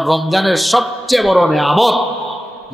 রমজানের সবচেয়ে বড় নেয়ামত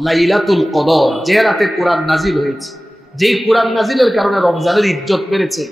লাইলাতুল কদর, যে রাতে কোরআন নাজিল হয়েছে। যেই কোরআন নাজিলের কারণে রমজানের ইজ্জত বেড়েছে,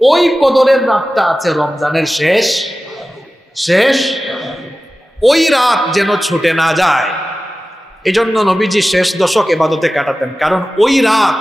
ওই কদরের রাতটা আছে রমজানের শেষ। শেষ? ওই রাত যেন ছুটে না যায়। এজন্য নবীজি শেষ দশক এবাদতে কাটাতেন, কারণ ওই রাত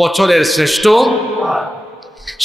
বছরের শ্রেষ্ঠ।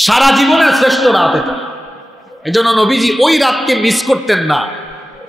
সারা জীবনের শ্রেষ্ঠ রাত এটা। এজন্য নবীজি ওই রাতকে মিস করতেন না।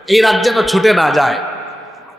এই রাত যেন ছুটে না যায়।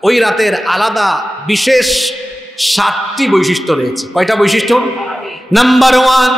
ওই রাতের আলাদা বিশেষ সাতটি বৈশিষ্ট্য রয়েছে। কয়টা বৈশিষ্ট্য? নাম্বার ওয়ান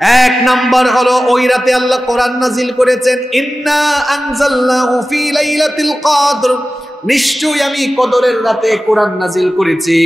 এক নাম্বার হলো ওই রাতে আল্লাহ কোরআন নাজিল করেছেন, ইন্না আনজালনাহু ফি লাইলাতিল কদর। নিশ্চয়ই আমি কদরের রাতে কোরআন নাজিল করেছি।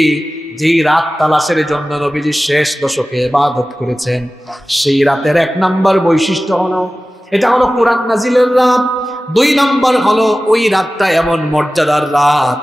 যেই রাত তালাশের জন্য নবীজি শেষ দশকে ইবাদত করেছেন, সেই রাতের এক নাম্বার বৈশিষ্ট্য হলো এটা হলো কোরআন নাজিলের রাত। দুই নম্বর হলো ওই রাতটা এমন মর্যাদার রাত।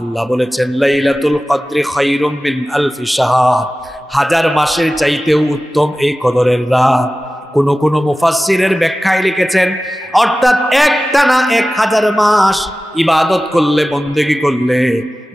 আল্লাহ বলেছেন, লাইলাতুল কদরি খায়রুম মিন আলফি শাহর। হাজার মাসের চাইতেও উত্তম এই কদরের রাত। কোন কোন মুফাসসিরের ব্যাখ্যায় লিখেছেন, অর্থাৎ একটা না এক হাজার মাস ইবাদত করলে, বন্দেগি করলে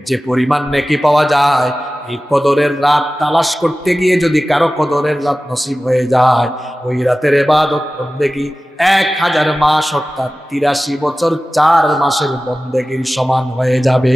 যে পরিমাণ নেকি পাওয়া যায়, এই কদরের রাত তালাশ করতে গিয়ে যদি কারও কদরের রাত নসিব হয়ে যায়, ওই রাতের এবাদত বন্দেগি এক হাজার মাস, অর্থাৎ তিরাশি বছর, চার মাসের বন্দেগির সমান হয়ে যাবে।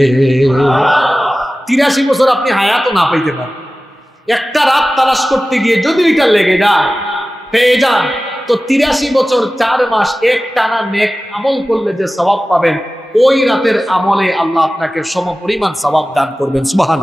তিরাশি বছর আপনি হায়াতও না পাইতে পারেন। একটা রাত তালাশ করতে গিয়ে যদি ওইটা লেগে যায়, পেয়ে যান। তো তিরাশি বছর, চার মাস, এক টানা নেক আমল করলে যে স্বভাব পাবেন, ওই রাতের আমলে আল্লাহ আপনাকে সম পরিমাণ স্বভাব দান করবেন। সুবাহান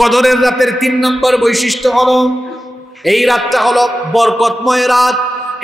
কদরের রাতের তিন নম্বর বৈশিষ্ট্য হলো, এই রাতটা হলো বরকতময় রাত।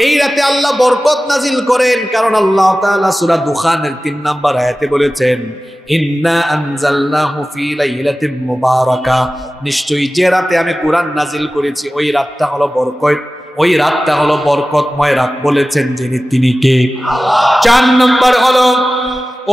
এই রাতে আল্লাহ বরকত নাজিল করেন, কারণ আল্লাহ তাআলা সূরা দুখানের 3 নাম্বার আয়াতে বলেছেন, ইন্না আনজালনাহু ফি লাইলাতিন মুবারাকা। নিশ্চয়ই যে রাতে আমি কোরআন নাজিল করেছি, ওই রাতটা হলো বরকত, ওই রাতটা হলো বরকতময় রাত বলেছেন যিনি, তিনি কে? চার নম্বর হলো,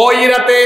ওই রাতে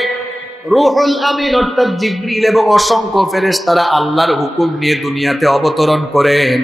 রুহুল আমিন অর্থাৎ জিব্রিল এবং অসংখ্য ফেরেশতারা আল্লাহর হুকুম নিয়ে দুনিয়াতে অবতরণ করেন।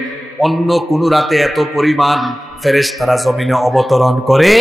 অন্য কোন রাতে এত পরিমাণ ফেরেশতারা জমিনে অবতরণ করে।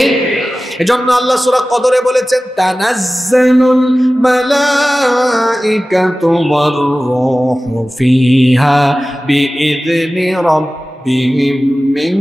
এজন্য আল্লাহ সূরা কদরে বলেছেন, তানাজ্জালুল মালাইকাতু ওয়ার রূহু ফিহা বিইذনি রাব্বিহিম মিন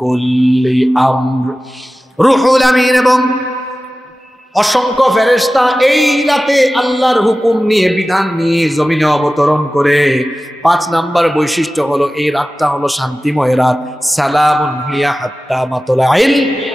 কুল্লি আমর। রুহুল আমিন এবং অসংখ্য ফেরেস্তা এই রাতে আল্লাহর হুকুম নিয়ে, বিধান নিয়ে জমিনে অবতরণ করে। পাঁচ নাম্বার বৈশিষ্ট্য হলো, এই রাতটা হলো শান্তিময় রাত। মাতলাইল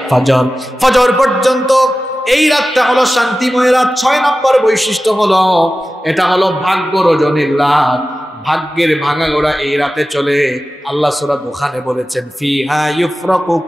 ফজর। ফজর পর্যন্ত এই রাতটা হলো শান্তিময় রাত। ছয় নম্বর বৈশিষ্ট্য হলো, এটা হলো ভাগ্য রজনীর রাত। ভাগ্যের ভাঙা গোড়া এই রাতে চলে। আল্লাহ সুরা দোকানে বলেছেন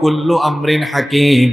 কুল্লু আমরিন হাকিম।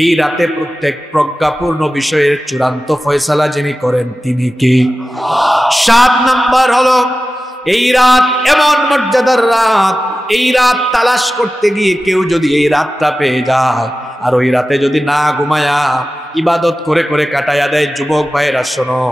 এই রাতে প্রত্যেক প্রজ্ঞাপূর্ণ বিষয়ের চূড়ান্ত ফয়সালা যিনি করেন, তিনি কি? সাত নাম্বার হলো, এই রাত এমন মর্যাদার রাত, এই রাত তালাশ করতে গিয়ে কেউ যদি এই রাতটা পেয়ে যায়, আর ওই রাতে যদি না ঘুমায়া ইবাদত করে করে কাটাইয়া দেয়, যুবক ভাইয়েরা শোনো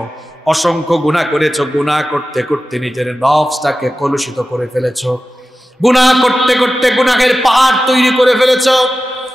অসংখ্য গুণা করেছ গুণা করতে করতে নিজের নফসটাকে কলুষিত করে ফেলেছ। গুণা করতে করতে গুনাহের পাহাড় তৈরি করে ফেলেছ।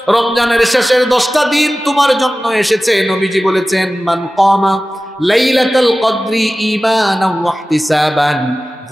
রমজানের শেষের দশটা দিন তোমার জন্য এসেছে, নবীজি বলেছেন, মান কমা লাইলাতাল কদরি ঈমানান ওয়া ইহতিসাবান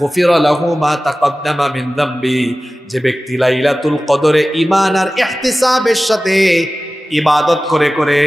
গফির লাহু মা তাকদ্দামা মিন যামবি যে ব্যক্তি লাইলাতুল কদরে ঈমান আর ইহতিসাবের সাথে ইবাদত করে করে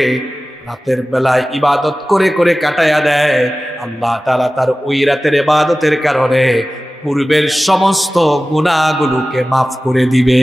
রাতের বেলায় ইবাদত করে করে কাটায়া দেয়। আল্লাহ তাআলা তার ওই রাতের ইবাদতের কারণে পূর্বের সমস্ত গুণাগুলোকে মাফ করে দিবে।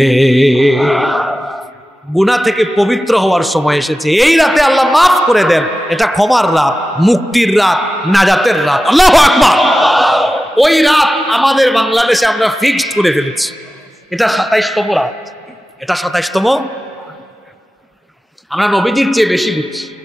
গুণা থেকে পবিত্র হওয়ার সময় এসেছে। এই রাতে আল্লাহ মাফ করে দেন। এটা ক্ষমার রাত, মুক্তির রাত, নাজাতের রাত। আল্লাহ আকবার। ওই রাত আমাদের বাংলাদেশে আমরা ফিক্সড করে ফেলেছি। এটা সাতাইশতম রাত। এটা সাতাইশতম? আমরা নবীজির চেয়ে বেশি বুঝছি।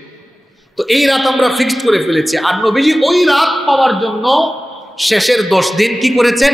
তো এই রাত আমরা ফিক্সড করে ফেলেছি। আর নবীজি ওই রাত পাওয়ার জন্য শেষের দশ দিন কি করেছেন?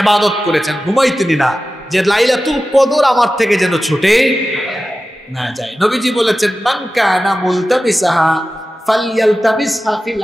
এবাদত করেছেন। ঘুমাইতেনি না যে লাইলাতুল কদর আমার থেকে যেন ছুটে না যায়। নবীজি বলেছেন, মান কানা মুলতামিসাহা ফালইয়ালতামিসহা ফিল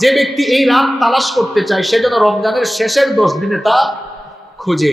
যে ব্যক্তি এই রাত তালাশ করতে চায়, সে যেন রমজানের শেষের দশ দিনে তা খুঁজে।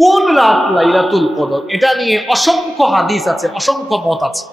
কোন রাত লাইলাতুল কদর? এটা নিয়ে অসংখ্য হাদিস আছে, অসংখ্য মত আছে।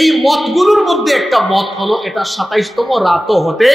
এই মতগুলোর মধ্যে একটা মত হলো, এটা সাতাইশতম রাতও হতে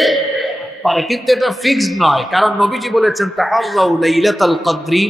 পারে, কিন্তু এটা ফিক্সড নয়। কারণ নবীজি বলেছেন, তাহাররাউ লাইলাতুল কদরি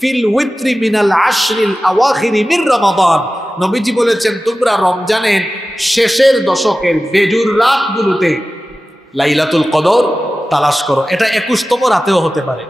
ফিল উইত্রি মিনাল আশরিল আওয়াখিরি মির রমাদান। নবীজি বলেছেন, তোমরা রমজানের শেষের দশকের বেজুর রাতগুলোতে লাইলাতুল কদর তালাশ করো। এটা একুশতম রাতেও হতে পারে,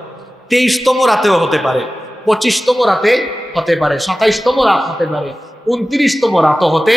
তেইশতম রাতেও হতে পারে। পঁচিশতম রাতে হতে পারে, সাতাইশতম রাত হতে পারে, উনত্রিশতম রাতও হতে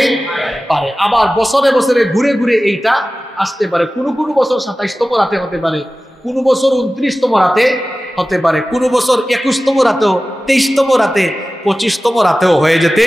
পারে। আবার বছরে বছরে ঘুরে ঘুরে এইটা আসতে পারে। কোনো কোনো বছর সাতাইশতম রাতে হতে পারে, কোনো বছর উনত্রিশতম রাতে হতে পারে, কোনো বছর একুশতম রাতেও, তেইশতম রাতে, পঁচিশতম রাতেও হয়ে যেতে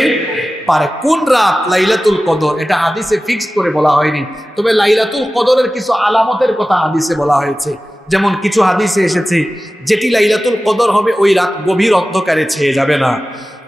পারে। কোন রাত? লাইলাতুল কদর। এটা হাদিসে ফিক্সড করে বলা হয়নি। তবে লাইলাতুল কদরের কিছু আলামতের কথা হাদিসে বলা হয়েছে। যেমন কিছু হাদিসে এসেছে, যেটি লাইলাতুল কদর হবে, ওই রাত গভীর অন্ধকারে ছেয়ে যাবে না।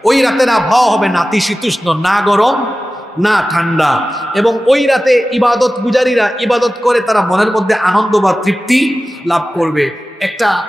ওই রাতের আবহাওয়া হবে নাতিশীতোষ্ণ না গরম, না ঠান্ডা। এবং ওই রাতে ইবাদত গুজারিরা ইবাদত করে, তারা মনের মধ্যে আনন্দ বা তৃপ্তি লাভ করবে। একটা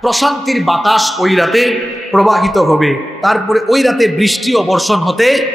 প্রশান্তির বাতাস ওই রাতে প্রবাহিত হবে। তারপরে ওই রাতে বৃষ্টি ও বর্ষণ হতে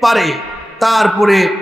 পারে। তারপরে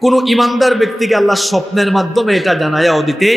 কোনো ইমানদার ব্যক্তিকে আল্লাহ স্বপ্নের মাধ্যমে এটা জানাইয়াও দিতে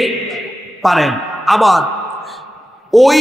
পারেন। আবার ওই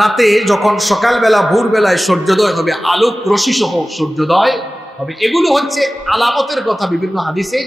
রাতে যখন সকালবেলা, ভোরবেলায় সূর্যোদয় হবে, আলোক রশি সহ সূর্যোদয় হবে, এগুলো হচ্ছে আলামতের কথা বিভিন্ন হাদিসে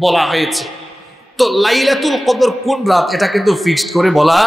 বলা হয়েছে। তো লাইলাতুল কদর কোন রাত? এটা কিন্তু ফিক্সড করে বলা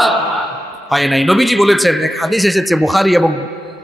হয় নাই। নবীজি বলেছেন, এক হাদিস এসেছে, বুখারি এবং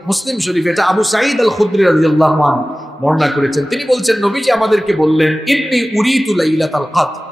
মুসলিম শরীফ, এটা আবু সাঈদ আল খুদ্রি রাদিয়াল্লাহু আনহু বর্ণনা করেছেন। তিনি বলছেন, নবীজি আমাদেরকে বললেন, ইন্নি উরিতু লাইলাতাল কদর।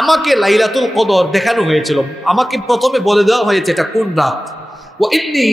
আমাকে লাইলাতুল কদর দেখানো হয়েছিল। আমাকে প্রথমে বলে দেওয়া হয়েছে এটা কোন রাত? ও ইন্নি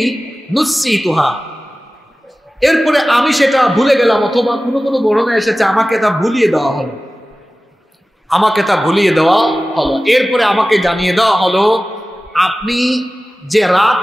নুসিতুহা এরপরে আমি সেটা ভুলে গেলাম অথবা কোনো কোনো বর্ণনা এসেছে, আমাকে তা ভুলিয়ে দেওয়া হলো। আমাকে তা ভুলিয়ে দেওয়া হলো। এরপরে আমাকে জানিয়ে দেওয়া হলো, আপনি যে রাত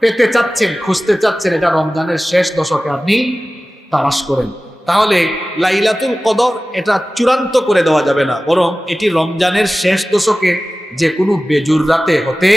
পেতে চাচ্ছেন, খুঁজতে চাচ্ছেন, এটা রমজানের শেষ দশকে আপনি তালাশ করেন। তাহলে লাইলাতুল কদর এটা চূড়ান্ত করে দেওয়া যাবে না, বরং এটি রমজানের শেষ দশকে যে কোনো বেজুর রাতে হতে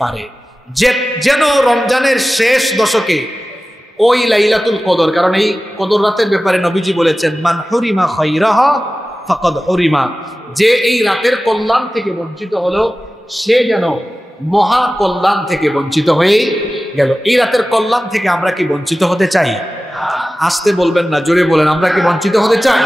পারে। যে, যেন রমজানের শেষ দশকে ওই লাইলাতুল কদর, কারণ এই কদর রাতের ব্যাপারে নবীজি বলেছেন, মান হরিমা খৈরাহা ফাকদ হরিমা যে এই রাতের কল্যাণ থেকে বঞ্চিত হলো, সে যেন মহা কল্যাণ থেকে বঞ্চিত হয়ে গেল। এই রাতের কল্যাণ থেকে আমরা কি বঞ্চিত হতে চাই? আসতে বলবেন না, জোরে বলেন, আমরা কি বঞ্চিত হতে চাই?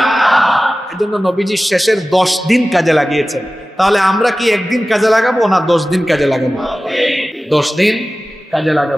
এই জন্য নবীজি শেষের দশ দিন কাজে লাগিয়েছেন। তাহলে আমরা কি একদিন কাজে লাগাবো না দশ দিন কাজে লাগাবো? দশ দিন কাজে লাগাবো।